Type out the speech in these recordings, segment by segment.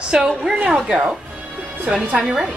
so we're now a go. So anytime you're ready.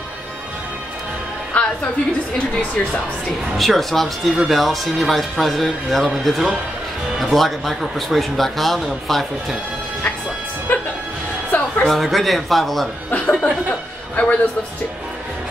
Uh, so if you could just introduce yourself, Steve. Sure, so I'm Steve Rubel, Senior Vice President at Edelman Digital. I blog at micropersuasion.com and I'm 5 foot 10. Excellent. so first, But on a good day I'm 5'11. I wear those lifts too.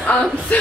Um, so,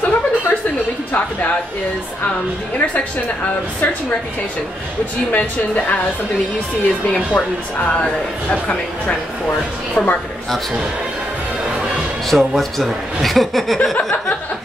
so probably the first thing that we can talk about is um, the intersection of search and reputation, which you mentioned as something that you see as being important uh, upcoming trend for for marketers. Absolutely. So what specifically?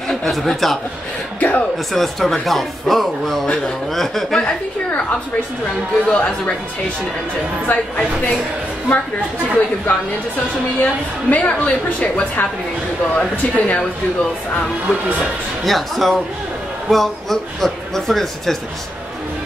That's a big topic. Go. Let's, let's talk about golf. Oh, well, you know. But I think your observations around Google as a reputation engine, because I, I think marketers, particularly who've gotten into social media, may not really appreciate what's happening in Google, and particularly now with Google's um, wiki search. Yeah, so, well, look, look let's look at the statistics.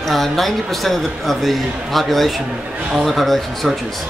Uh, 90% of the, of the population, online population searches.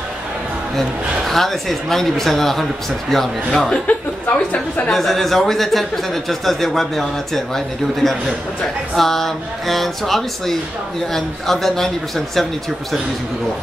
And how they say it's 90% not 100% is beyond me, but all right. It's always 10% out There's, there's always that 10% that just does their webmail and that's it, right? And they do what they gotta do. That's right. Um, and so obviously, you know, and of that 90%, 72% are using Google.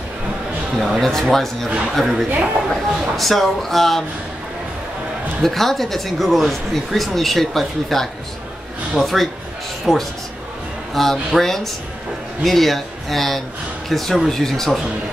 You know, and that's rising every, every week. So, um, the content that's in Google is increasingly shaped by three factors. Well, three forces. Um, brands, media, and consumers using social media.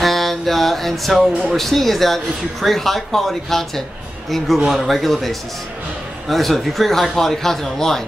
And, uh, and so what we're seeing is that if you create high quality content in Google on a regular basis, uh, so if you create high quality content online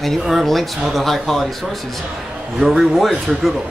and you earn links from other high quality sources, you're rewarded through Google,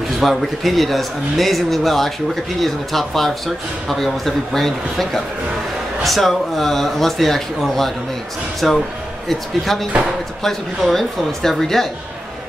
which is why Wikipedia does amazingly well. Actually, Wikipedia is in the top five searches, probably almost every brand you can think of. So, uh, unless they actually own a lot of domains. So, it's becoming, you know, it's a place where people are influenced every day.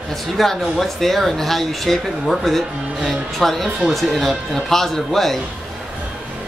And so you gotta know what's there and how you shape it and work with it and, and try to influence it in a, in a positive way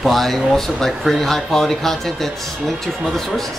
by also by creating high quality content that's linked to from other sources.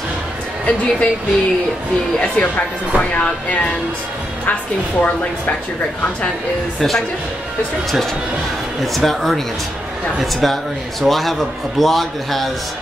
And do you think the the SEO practice of going out and asking for links back to your great content is History. effective? History? It's history. It's about earning it. Yeah. It's about earning it. So I have a, a blog that has,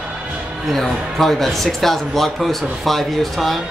you know, probably about 6,000 blog posts over five years' time.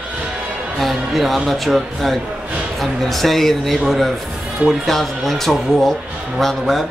And, you know, I'm not sure, uh, I'm going to say in the neighborhood of 40,000 links overall from around the web,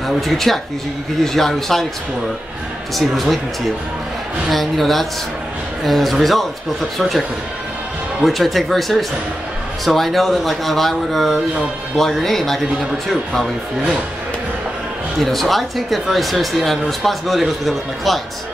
uh, which you can check. You, you could use Yahoo Site Explorer to see who's linking to you. And, you know, that's, and as a result, it's built up search equity, which I take very seriously. So I know that, like, if I were to, you know, blog your name, I could be number two, probably, for your name. You know, so I take that very seriously, and the responsibility goes with it with my clients,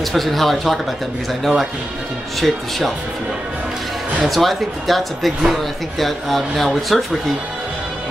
especially in how I talk about them, because I know I can I can shape the shelf, if you will. And so I think that that's a big deal, and I think that um, now with SearchWiki,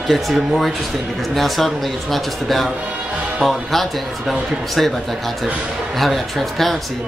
it gets even more interesting because now suddenly it's not just about quality content; it's about what people say about that content and having that transparency.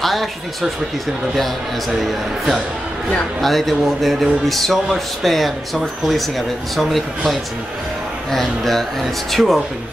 I actually think SearchWiki is going to go down as a uh, failure. Yeah. I think there will there, there will be so much spam and so much policing of it and so many complaints and and uh, and it's too open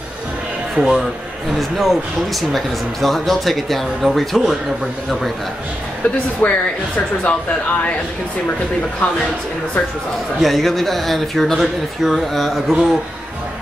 for and there's no policing mechanisms. They'll they'll take it down and they'll retool it and they'll bring they'll bring it back. But this is where, in a search result, that I, as a consumer, could leave a comment in the search results. Yeah, you can leave that, and if you're another and if you're uh, a Google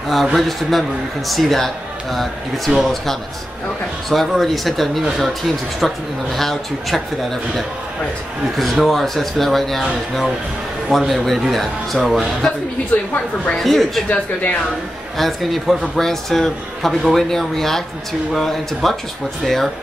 uh, registered member, you can see that. Uh, you can see all those comments. Okay. So I've already sent out an email to our teams instructing them on how to check for that every day. Right. Because there's no RSS for that right now. and There's no automated way to do that. So uh, That's going to be hugely important for brands Huge. if it does go down. and it's going to be important for brands to probably go in there and react and to uh, and to buttress what's there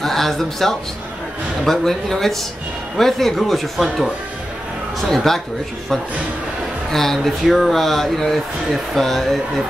uh, as themselves. But when you know, it's when I think of Google, it's your front door. It's not your back door; it's your front door. And if you're, uh, you know, if if uh, if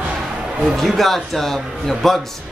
if you got um, you know bugs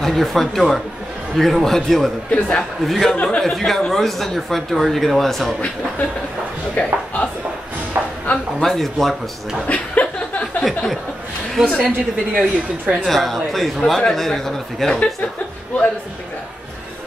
on your front door, you're going to want to deal with them. Get a zap. If you got ro- if you got roses on your front door, you're going to want to celebrate them. Okay, awesome. I Um, might need these blog posts as I go. We'll send you the video you can transcribe Yeah, later. please remind right, me later because I'm going to forget all this stuff. we'll edit some things out.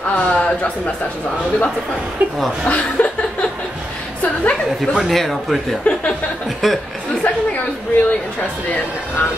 Uh, draw some mustaches on. It'll be lots of fun. Oh, So the second, if you put it in here, don't put it there. so the second thing I was really interested in, um,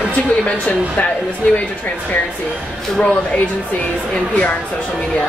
and particularly you mentioned that in this new age of transparency, the role of agencies in PR and social media,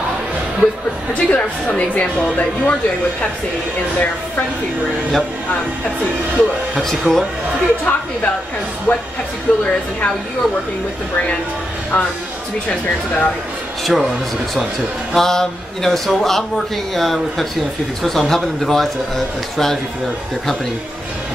with particular emphasis on the example that you're doing with Pepsi in their friend feed room, Yep. um, Pepsi Cooler. Pepsi Cooler? If you talk to me about kind of what Pepsi Cooler is and how you are working with the brand um, to be transparent to that audience. Sure, this is a good song too. Um, you know, so I'm working uh, with Pepsi on a few things. First of all, I'm helping them devise a, a, a strategy for their, their company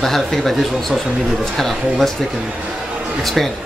about how to think about digital and social media that's kind of holistic and expanded.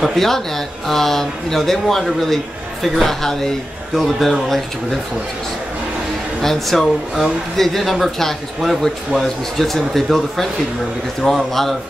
But beyond that, um, you know, they wanted to really figure out how they build a better relationship with influencers. And so um, they did a number of tactics, one of which was we suggested that they build a friend feed room because there are a lot of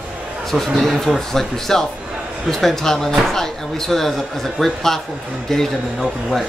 social media influencers like yourself who spend time on that site, and we saw that as a, as a great platform to engage them in an open way.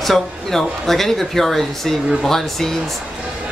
So, you know, like any good PR agency, we were behind the scenes,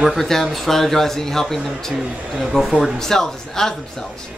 work with them, strategizing, helping them to, you know, go forward themselves as, as themselves.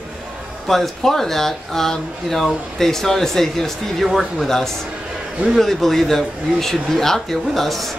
But as part of that, um, you know, they started to say, you know, Steve, you're working with us. We really believe that you should be out there with us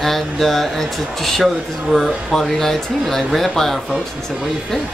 and uh, and to, to show that this is we're part of the United Team. And I ran it by our folks and said, what do you think?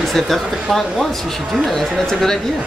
He said, that's what the client wants, you should do that. I said, that's a good idea.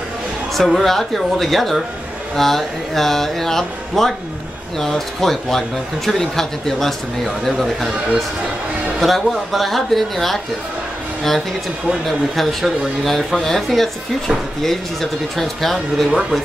So we're out there all together, uh, uh, and I'm blogging, you know, I was calling it blogging, but I'm contributing content there less than they are. They're really kind of the voices there. But I will, but I have been in there active. And I think it's important that we kind of show that we're a united front. And I think that's the future, that the agencies have to be transparent in who they work with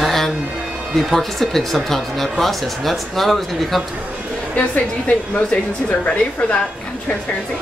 and be participants sometimes in that process. And that's not always going to be comfortable. You know, say, do you think most agencies are ready for that kind of transparency? No.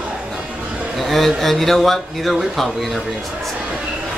And, and you know what? Neither are we probably in every instance.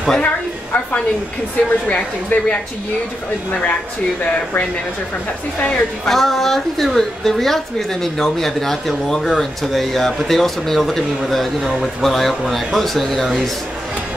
But and how are you are finding consumers reacting? Do they react to you differently than they react to the brand manager from Pepsi, say, or do you find? Uh, I think they re- they react to me because they may know me. I've been out there longer, and so they. Uh, but they also may look at me with a you know with one eye open, one eye closed, saying you know he's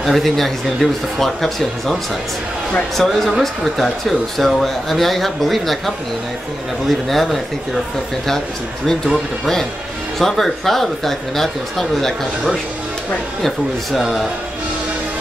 everything that he's going to do is to flog Pepsi on his own sites. Right. So there's a risk with that too. So uh, I mean, I have, believe in that company, and I think and I believe in them, and I think they're fantastic. It's a dream to work with the brand. So I'm very proud of the fact that I'm out there. It's not really that controversial. right. You know, if it was uh,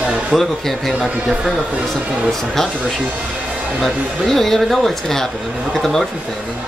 a political campaign, might be different. If it was something with some controversy, it might be. But you know, you never know what's going to happen. I mean, look at the Motrin thing. I mean,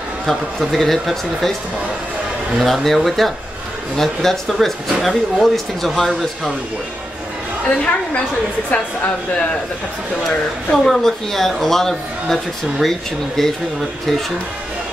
something could hit Pepsi in the face tomorrow, and then I'm there with them. And that, that's the risk. It's every all these things are high risk, high reward. And then how are you measuring the success of the the Pepsi filler? Well, we're looking at a lot of metrics in reach and engagement and reputation,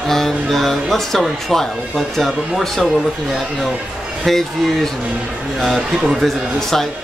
and uh, less so in trial, but uh, but more so we're looking at you know page views and uh, people who visited the site.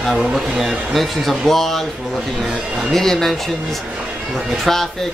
Uh, we're looking at mentions on blogs. We're looking at uh, media mentions. We're looking at traffic.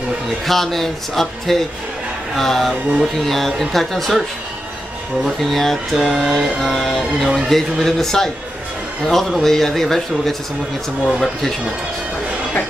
We're looking at comments, uptake. Uh, we're looking at impact on search. We're looking at uh, uh, you know engagement within the site. And ultimately, I think eventually we'll get to some looking at some more reputation metrics. Okay.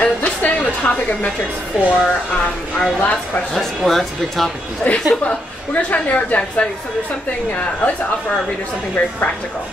And just staying on the topic of metrics for um, our last question. That's boy, that's a big topic these days. well, we're going to try and narrow it down because so there's something uh, I like to offer our readers something very practical.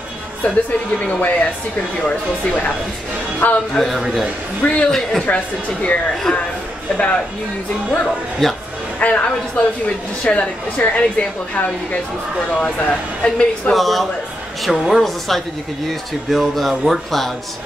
So this may be giving away a secret of yours. We'll see what happens. Um, every day. really interested to hear um, about you using Wordle. Yeah. And I would just love if you would just share that, share an example of how you guys use Wordle as a, and maybe explain Well, what Wordle is. sure. Wordle's a site that you could use to build uh, word clouds,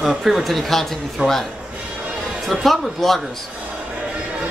uh, pretty much any content you throw at it. So the problem with bloggers,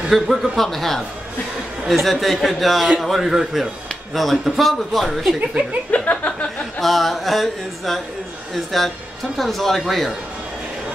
a good, good problem to have, is that they could. Uh, I want to be very clear. Not like the problem with bloggers. Shake a finger. Uh, is, uh, is is that sometimes there's a lot of gray area.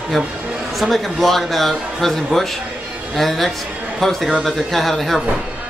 You know, somebody can blog about President Bush, and the next post they go about their cat having a hairball.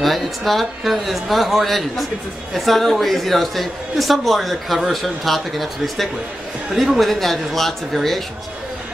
Right? It's not it's not hard edges. It's not always you know say there's some bloggers that cover a certain topic and that's what they stick with. But even within that, there's lots of variations.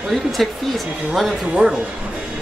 Well, you can take feeds and you can run them through Wordle,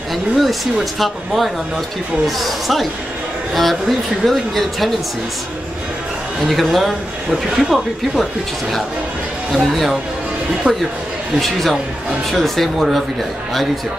and you really see what's top of mind on those people's site. And I believe if you really can get at tendencies, and you can learn what people people are creatures of habit. I mean, you know, you put your your shoes on. I'm sure the same order every day. I do too.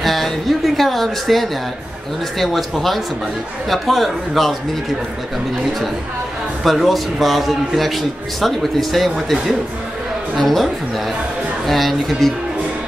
And if you can kind of understand that and understand what's behind somebody, now part of it involves meeting people like I'm meeting you today, but it also involves that you can actually study what they say and what they do, and learn from that, and you can be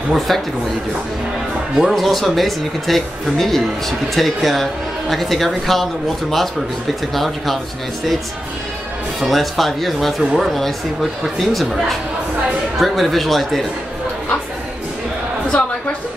more effective in what you do. Wordle's also amazing. You can take for media use. You can take. Uh, I can take every column that Walter Mossberg, who's a big technology columnist in the United States, for the last five years, I went through Wordle and I see what, what themes emerge. Great way to visualize data. Awesome. That's all my questions.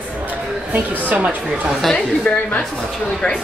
Thank you so much for your time. Thank Thank you. you very much. Thanks This really great.